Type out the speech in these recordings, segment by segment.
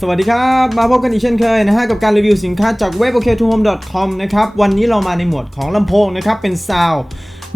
สวัสดีครับ มาพบกันอีกเช่นเคยนะฮะกับการรีวิวสินค้าจากเว็บ o k t o h o m e c o m นะครับ วันนี้เรามาในหมวดของลำโพงนะครับ เป็นซาว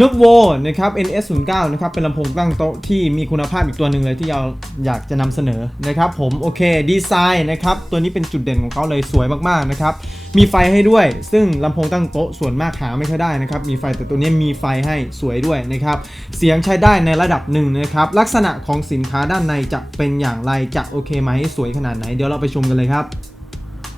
n o v o นะครับ NS09 นะครับ เป็นลำโพงตั้งโต๊ะที่มีคุณภาพอีกตัวหนึ่งเลยที่เราอยากจะนำเสนอนะครับผม โอเค ดีไซน์นะครับ ตัวนี้เป็นจุดเด่นของเขาเลยสวยมาก ๆ นะครับ มีไฟให้ด้วย ซึ่งลำโพงตั้งโต๊ะส่วนมากหาไม่ค่อยได้นะครับ มีไฟแต่ตัวนี้มีไฟให้สวยด้วยนะครับ เสียงใช้ได้ในระดับหนึ่งนะครับ ลักษณะของสินค้าด้านในจะเป็นอย่างไร จะโอเคไหม สวยขนาดไหน เดี๋ยวเราไปชมกันเลยครับ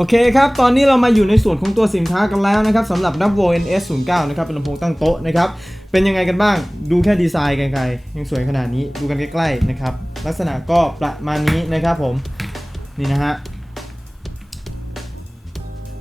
โอเคครับ ตอนนี้เรามาอยู่ในส่วนของตัวสินค้ากันแล้วนะครับสำหรับ n a v o NS09 นะครับเป็นลำโพงตั้งโต๊ะนะครับ เป็นยังไงกันบ้าง ดูแค่ดีไซน์ไกลๆ ยังสวยขนาดนี้ ดูกันใกล้ๆนะครับ ลักษณะก็ประมาณนี้นะครับผม นี่นะฮะ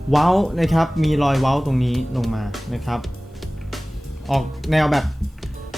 เว้านะครับ มีรอยเว้าตรงนี้ลงมานะครับ ออกแนวแบบ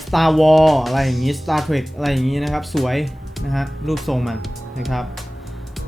Star War อะไรอย่างนี้ Star Trek อะไรอย่างนี้นะครับ สวยนะฮะ รูปทรงมันนะครับ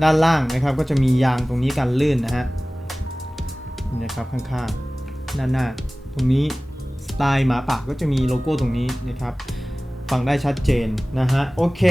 ด้านล่างนะครับก็จะมียางตรงนี้กันลื่นนะฮะนี่นะครับข้างๆด้านหน้า ตรงนี้สไตล์หมาป่าก็จะมีโลโก้ตรงนี้นะครับฟังได้ชัดเจนนะฮะโอเค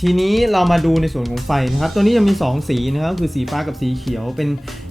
ทีนี้เรามาดูในส่วนของไฟนะครับ ตัวนี้จะมี 2 สีนะครับคือสีฟ้ากับสีเขียวเป็น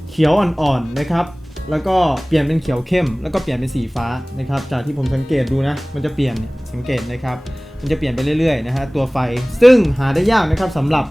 เขียวอ่อนๆนะครับ แล้วก็เปลี่ยนเป็นเขียวเข้ม แล้วก็เปลี่ยนเป็นสีฟ้านะครับ จากที่ผมสังเกตดูนะ มันจะเปลี่ยนสังเกตนะครับ มันจะเปลี่ยนไปเรื่อยๆนะฮะตัวไฟซึ่งหาได้ยากนะครับสำหรับ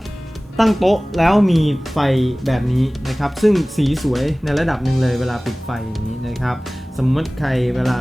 ตั้งโต๊ะแล้วมีไฟแบบนี้นะครับ ซึ่งสีสวยในระดับหนึ่งเลยเวลาปิดไฟอย่างนี้นะครับ สมมติใครเวลา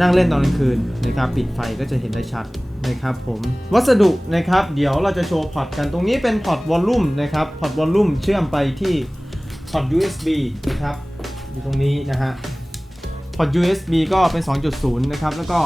นั่งเล่นตอนกลางคืนนะครับปิดไฟก็จะเห็นได้ชัดนะครับผมวัสดุนะครับ เดี๋ยวเราจะโชว์พอร์ตกันตรงนี้เป็นพอร์ตวอลลุ่มนะครับพอร์ตวอลลุ่มเชื่อมไปที่พอร์ต USB นะครับอยู่ตรงนี้นะฮะพอร์ต USB ก็เป็น 2.0 นะครับ แล้วก็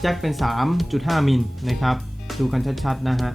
แจ็คเป็น 3.5 มิลนะครับ ดูกันชัดๆ นะฮะ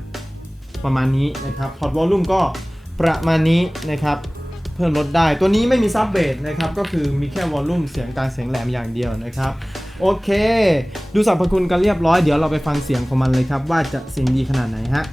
ประมาณนี้นะครับพอร์ตวอลลุ่มก็ประมาณนี้นะครับเพิ่มลดได้ตัวนี้ไม่มีซับเบสนะครับก็คือมีแค่วอลลุ่มเสียงกลางเสียงแหลมอย่างเดียวนะครับโอเค ดูสรรพคุณกันเรียบร้อยเดี๋ยวเราไปฟังเสียงของมันเลยครับ ว่าจะเสียงดีขนาดไหนฮะ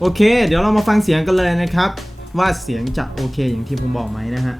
โอเค เดี๋ยวเรามาฟังเสียงกันเลยนะครับ ว่าเสียงจะโอเคอย่างที่ผมบอกไหมนะฮะ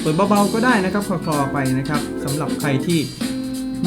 เปิดเบาๆก็ได้นะครับคลอๆไปนะครับสำหรับใครที่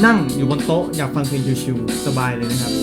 นั่งอยู่บนโต๊ะอยากฟังเพลงชิวๆสบายเลยนะครับ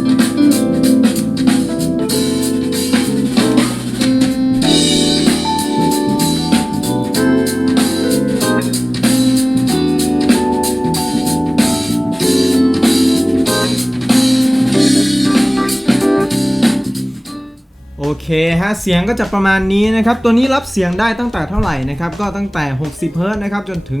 เคฮะเสียงก็จะประมาณนี้นะครับตัวนี้รับเสียงได้ตั้งแต่เท่าไหร่นะครับก็ตั้งแต่ 60เฮิรต์นะครับจนถึง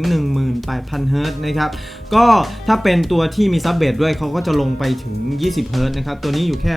18,000เฮิรต์นะครับก็ถ้าเป็นตัวที่มีซับเบสด้วยเขาก็จะลงไปถึง 20เฮิรต์นะครับตัวนี้อยู่แค่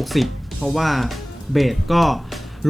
60 เพราะว่าเบสก็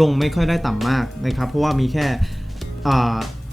ลงไม่ค่อยได้ต่ำมากนะครับเพราะว่ามีแค่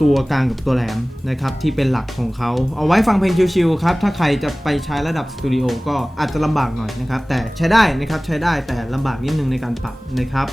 ตัวกลางกับตัวแหลมนะครับที่เป็นหลักของเขา เอาไว้ฟังเพลงชิวๆครับ ถ้าใครจะไปใช้ระดับสตูดิโอก็อาจจะลำบากหน่อยนะครับ แต่ใช้ได้นะครับใช้ได้แต่ลำบากนิดนึงในการปรับนะครับ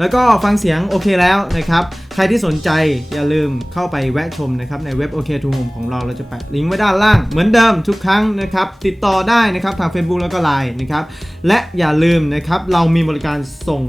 แล้วก็ฟังเสียงโอเคแล้วนะครับ ใครที่สนใจอย่าลืมเข้าไปแวะชมนะครับ ในเว็บ OK to Home ของเราเราจะแปะลิงก์ไว้ด้านล่าง เหมือนเดิมทุกครั้งนะครับ ติดต่อได้นะครับทาง Facebook แล้วก็ Line นะครับและอย่าลืมนะครับเรามีบริการส่ง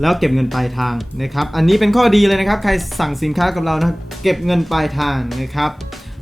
แล้วเก็บเงินปลายทางนะครับ อันนี้เป็นข้อดีเลยนะครับ ใครสั่งสินค้ากับเรานะ เก็บเงินปลายทางนะครับ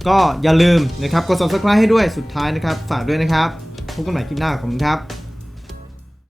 ก็อย่าลืมนะครับกด subscribe ให้ด้วยสุดท้ายนะครับ ฝากด้วยนะครับพบกันใหม่คลิปหน้าขอบคุณครับ